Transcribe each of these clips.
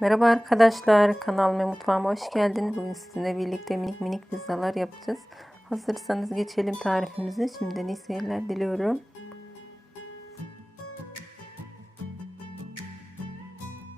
Merhaba arkadaşlar, kanalıma mutfağıma hoş geldiniz. Bugün sizinle birlikte minik minik pizzalar yapacağız. Hazırsanız geçelim tarifimize. Şimdiden iyi seyirler diliyorum.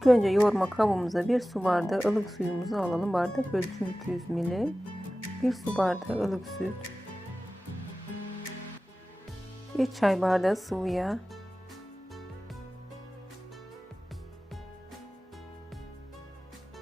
Önce yoğurma kabımıza bir su bardağı ılık suyumuzu alalım. Bardak ölçüm 200 ml. Bir su bardağı ılık süt. Bir çay bardağı sıvı yağ.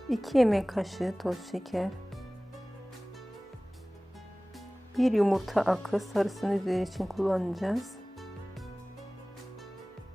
2 yemek kaşığı toz şeker. 1 yumurta akı sarısını üzeri için kullanacağız.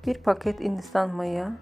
1 paket hindistan maya.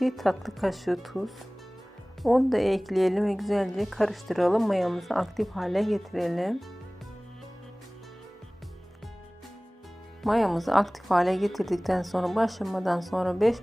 1 tatlı kaşığı tuz. Onu da ekleyelim ve güzelce karıştıralım. Mayamızı aktif hale getirelim. Mayamızı aktif hale getirdikten sonra başlamadan sonra 5,5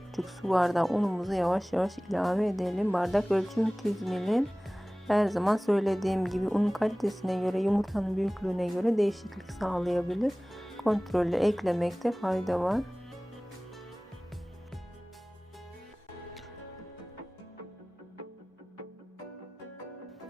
su bardağı unumuzu yavaş yavaş ilave edelim. Bardak ölçüm 200 ml. Her zaman söylediğim gibi unun kalitesine göre yumurtanın büyüklüğüne göre değişiklik sağlayabilir. Kontrollü eklemekte fayda var.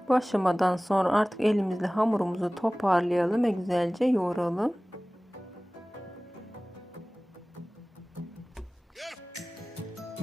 Bu aşamadan sonra artık elimizle hamurumuzu toparlayalım ve güzelce yoğuralım.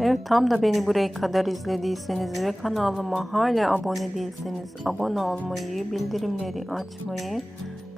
Evet tam da beni buraya kadar izlediyseniz ve kanalıma hala abone değilseniz abone olmayı, bildirimleri açmayı,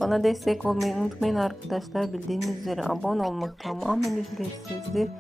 bana destek olmayı unutmayın arkadaşlar. Bildiğiniz üzere abone olmak tamamen ücretsizdir.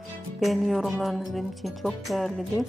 Beğeni yorumlarınız benim için çok değerlidir.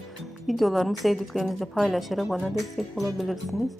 Videolarımı sevdiklerinizle paylaşarak bana destek olabilirsiniz.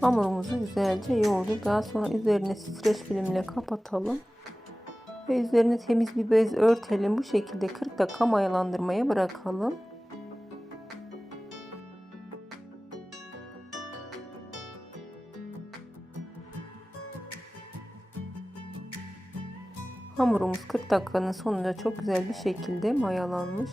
Hamurumuzu güzelce yoğurduk. Daha sonra üzerine streç filmle kapatalım. Ve üzerine temiz bir bez örtelim. Bu şekilde 40 dakika mayalandırmaya bırakalım. Hamurumuz 40 dakikanın sonunda çok güzel bir şekilde mayalanmış.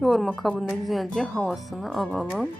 Yoğurma kabında güzelce havasını alalım.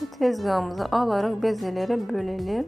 Bu tezgahımızı alarak bezelere bölelim.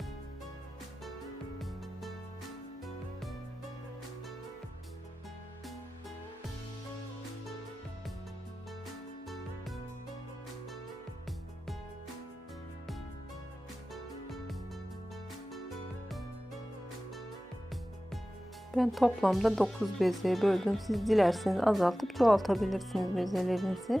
Ben toplamda 9 bezeye böldüm. Siz dilerseniz azaltıp çoğaltabilirsiniz bezelerinizi.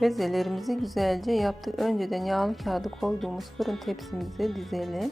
Bezelerimizi güzelce yaptık. Önceden yağlı kağıdı koyduğumuz fırın tepsimize dizelim.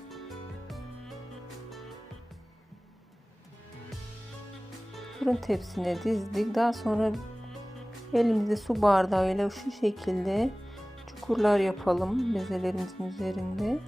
fırın tepsine dizdik. Daha sonra elimizde su bardağıyla şu şekilde çukurlar yapalım bezelerimizin üzerinde.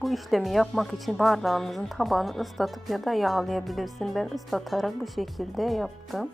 Bu işlemi yapmak için bardağınızın tabağını ıslatıp ya da yağlayabilirsin. Ben ıslatarak bu şekilde yaptım.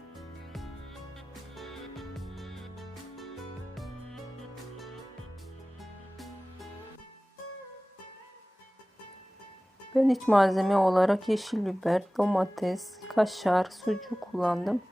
Ben iç malzeme olarak yeşil biber, domates, kaşar, sucuk kullandım.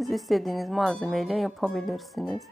Siz istediğiniz malzemeyle yapabilirsiniz.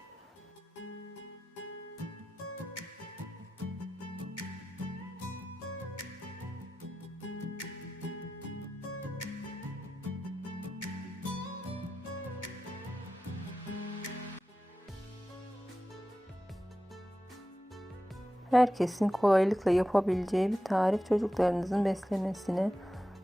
Herkesin kolaylıkla yapabileceği bir tarif çocuklarınızın beslemesine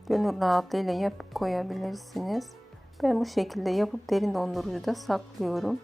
gönül rahatlığıyla yapıp koyabilirsiniz. Ben bu şekilde yapıp derin dondurucuda saklıyorum.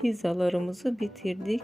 Pizzalarımızı bitirdik.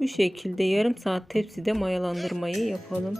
Bu şekilde yarım saat tepside mayalandırmayı yapalım.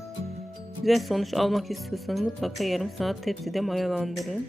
Güzel sonuç almak istiyorsanız mutlaka yarım saat tepside mayalandırın.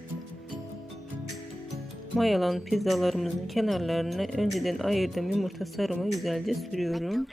Mayalan pizzalarımızın kenarlarına önceden ayırdığım yumurta sarımı güzelce sürüyorum.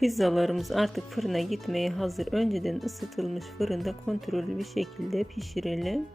Pizzalarımız artık fırına gitmeye hazır. Önceden ısıtılmış fırında kontrollü bir şekilde pişirelim.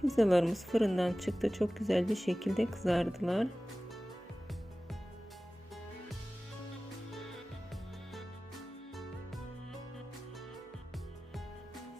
Pizzalarımız fırından çıktı. Çok güzel bir şekilde kızardılar.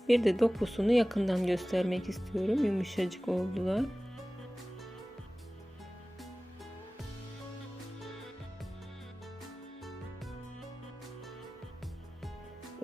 Bir de dokusunu yakından göstermek istiyorum. Yumuşacık oldular.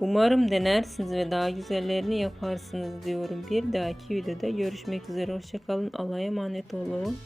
Umarım denersiniz ve daha güzellerini yaparsınız diyorum. Bir dahaki videoda görüşmek üzere. Hoşçakalın. Allah'a emanet olun.